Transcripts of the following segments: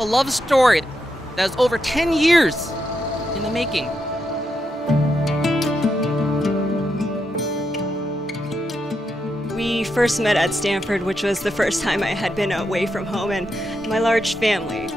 a love story that is over 10 years in the making. We first met at Stanford, which was the first time I had been away from home and my large family.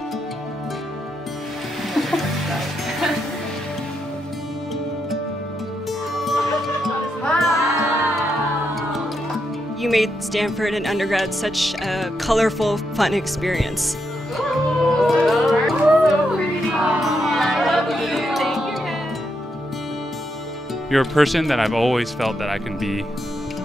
You made Stanford and undergrad such a colorful, fun experience. You're a person that I've always felt that I can be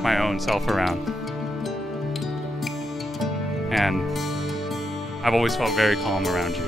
my own self around. And I've always felt very calm around you.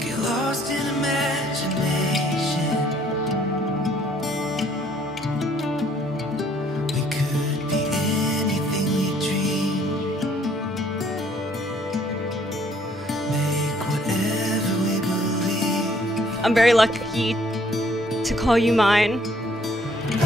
Get lost in imagination. We could be anything we dream. Make whatever we believe. I'm very lucky to call you mine. I've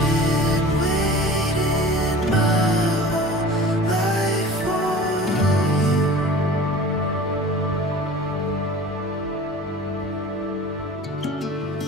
been waiting my whole life for you.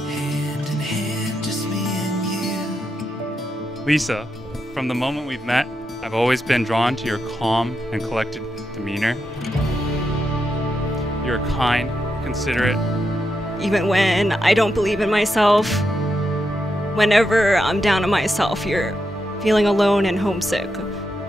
Hand in hand, just me and you. Lisa, from the moment we've met, I've always been drawn to your calm and collected demeanor. You're kind, considerate, even when I don't believe in myself. Whenever I'm down on myself, you're feeling alone and homesick.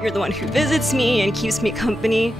You're the one who visits me and keeps me company.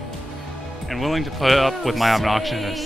and willing to put up with my obnoxiousness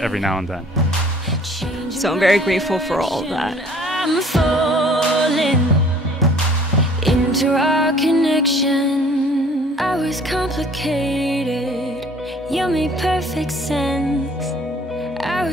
every now and then. So I'm very grateful for all of that. I'm falling into our connection. I was complicated, you made perfect sense.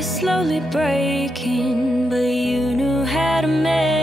Slowly breaking, but you knew how to mend.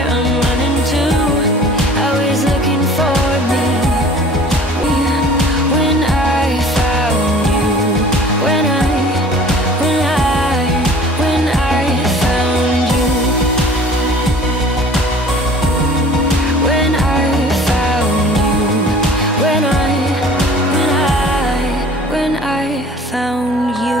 I found you.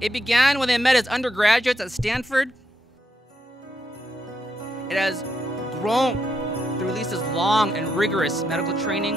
It began when they met as undergraduates at Stanford. It has grown through Lisa's long and rigorous medical training.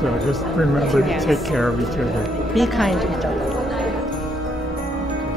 So just remember to take care of each other. Be kind to each other.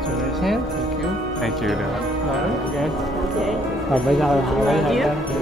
Congratulations. Thank you. Thank you, Dad. Okay. Và bây giờ là.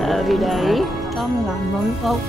Love you, Daddy. tâm làm nỗi tốt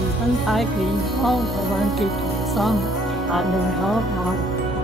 sự thân thái kỳ hôn và quan kỳ son à đừng khó hỏi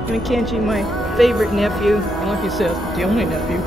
And Kenji, my favorite nephew, and like you said, the only nephew.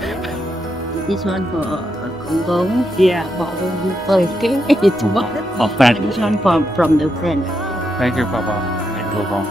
This one for uh, Kung Kong. Yeah, for the okay. It's one. For friend. This one from from the friend. Thank you, Papa. And Coco.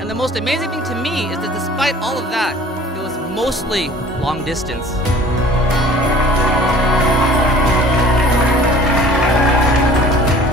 And the most amazing thing to me is that despite all of that, it was mostly long distance.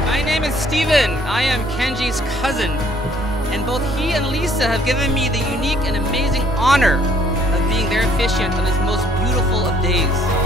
My name is Steven. I am Kenji's cousin. And both he and Lisa have given me the unique and amazing honor of being their officiant on this most beautiful of days.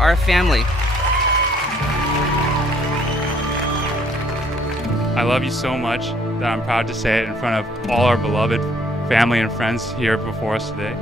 Our family. I love you so much that I'm proud to say it in front of all our beloved family and friends here before us today.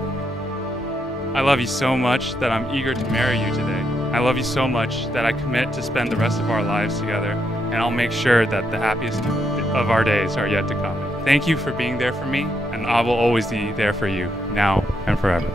I love you so much that I'm eager to marry you today. I love you so much that I commit to spend the rest of our lives together, and I'll make sure that the happiest of our days are yet to come. Thank you for being there for me, and I will always be there for you, now and forever.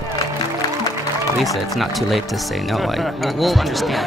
Lisa, it's not too late to say no. I, we'll, we'll understand.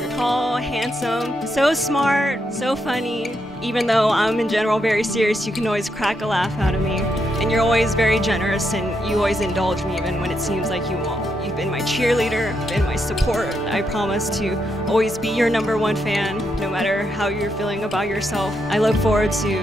You're tall, handsome, so smart, so funny. Even though I'm in general very serious, you can always crack a laugh out of me. And you're always very generous and you always indulge me even when it seems like you won't. You've been my cheerleader, been my support. I promise to always be your number one fan, no matter how you're feeling about yourself. I look forward to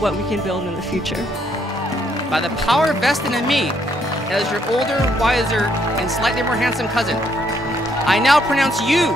what we can build in the future. By the power vested in me as your older, wiser, and slightly more handsome cousin, I now pronounce you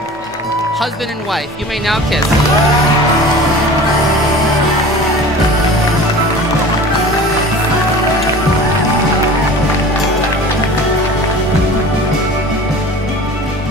husband and wife. You may now kiss.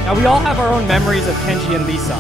Now, we all have our own memories of Kenji and Lisa,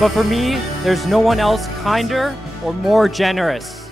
but for me, there's no one else kinder or more generous.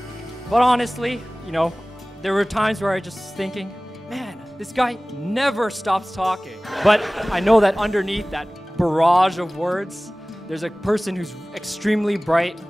But honestly, you know, there were times where I just thinking, man, this guy never stops talking. But I know that underneath that barrage of words, there's a person who's extremely bright,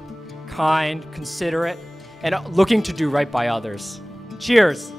kind, considerate, and looking to do right by others. Cheers.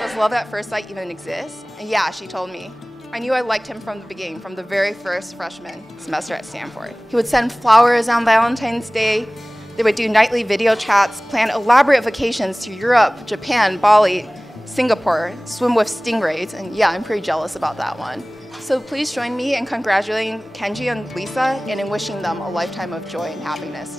Does love at first sight even exist? Yeah, she told me. I knew I liked him from the beginning, from the very first freshman semester at Stanford. He would send flowers on Valentine's Day. They would do nightly video chats, plan elaborate vacations to Europe, Japan, Bali, Singapore, swim with stingrays, and yeah, I'm pretty jealous about that one. So please join me in congratulating Kenji and Lisa and in wishing them a lifetime of joy and happiness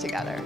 together.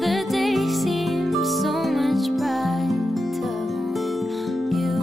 The day seems so much brighter with you,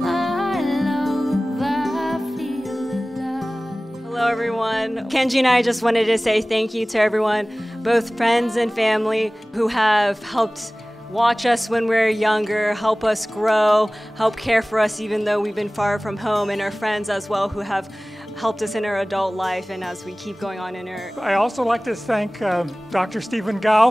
my love. I feel alive. Hello, everyone. Kenji and I just wanted to say thank you to everyone, both friends and family, who have helped watch us when we're younger, help us grow, help care for us even though we've been far from home, and our friends as well who have helped us in our adult life and as we keep going on in our. I also like to thank uh, Dr. Stephen Gao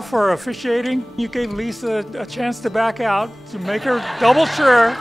for officiating. You gave Lisa a chance to back out to make her double sure.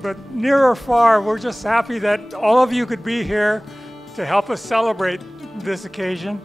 But near or far, we're just happy that all of you could be here to help us celebrate this occasion.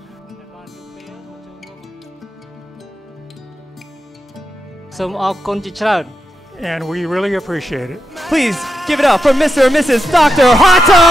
And we really appreciate it. Please give it up for Mr. and Mrs. Dr. Hato!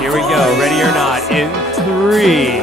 Here we go, ready or not, in three,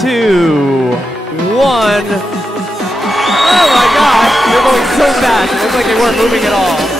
two, one. Oh my gosh, they're going so fast. It looks like they weren't moving at all.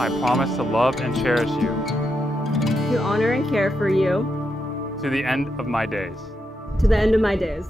I promise to love and cherish you to honor and care for you to the end of my days. to the end of my days.